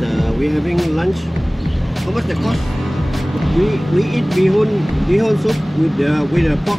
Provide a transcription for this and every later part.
we're having lunch. How much the cost? We we eat bihun bihun soup with the with the pork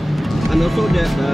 and also the the,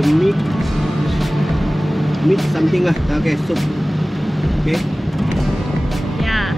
the meat meat something lah. Okay, soup. Okay, Yeah.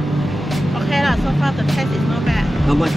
Okay lah. So far the price is not bad. how much?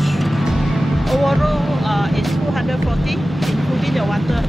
Overall, uh, it's 240, including the water.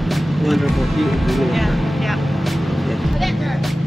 240 including Yeah. water. Yeah.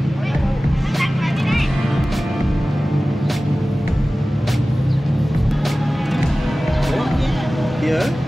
Here,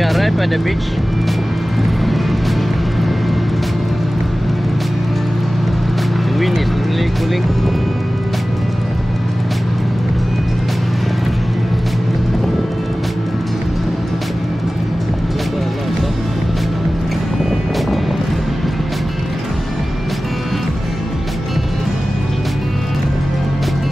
we arrived at the beach.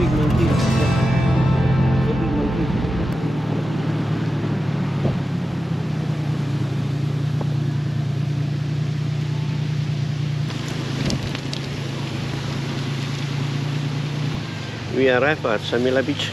Big monkey. So big monkey. We arrived at Samila Beach.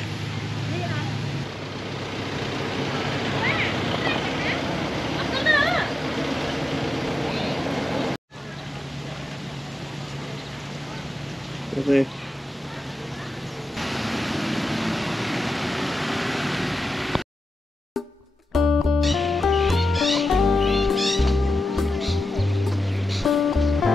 Okay.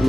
Hai.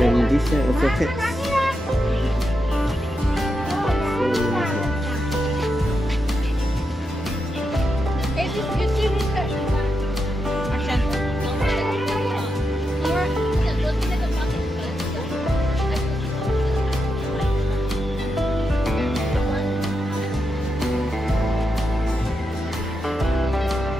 And this side also cats.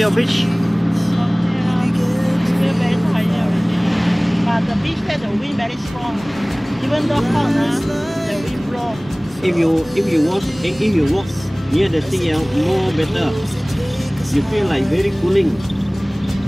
your beach? Still very tired already. But the beach had the wind very strong. Even though hot, uh, the wind blow. If you if you walk if you walk near the sea, uh, more better. You feel like very cooling.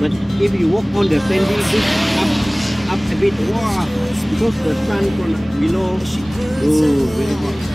But if you walk on the sandy beach up up a bit. Wow, because the sun from below. Oh, very hot.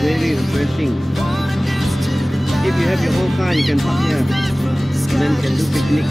Very refreshing. If you have your own car, you can park here. And then you can do picnic.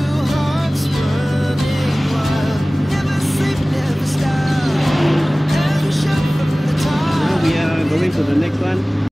Now we are going to the next one.